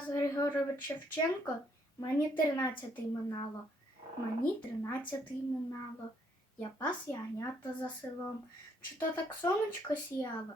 Тарас Григорович Шевченко, мені тринадцятий минало, мені тринадцятий минало. Я пас ягнята за селом. Чи то так сонечко сіяло?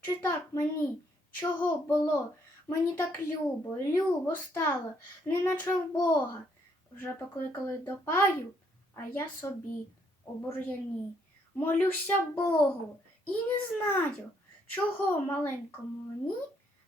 Чи так мені? Чого було? Мені так любо, любо стало, неначе в Бога. Вже покликали до паю, а я собі у бур'яні. Молюся Богу і не знаю, чого маленькому мені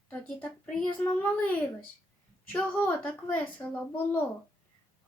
тоді так приязно молилась. Чого так весело було?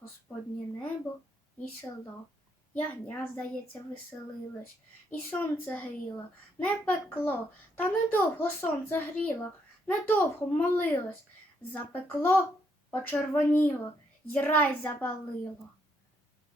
Господнє небо і село. Ягня, здається, веселилось, і сонце гріло, не пекло, та недовго сонце гріло, недовго молилось, запекло, почервоніло, й рай запалило.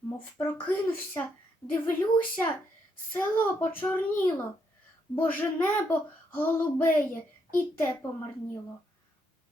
Мов прокинувся, дивлюся, село почорніло, Боже небо голубеє, і те помарніло.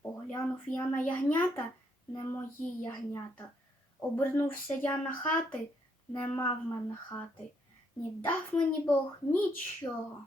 Поглянув я на ягнята, не мої ягнята. Обернувся я на хати, нема в мене хати. Ні дав мені Бог нічого.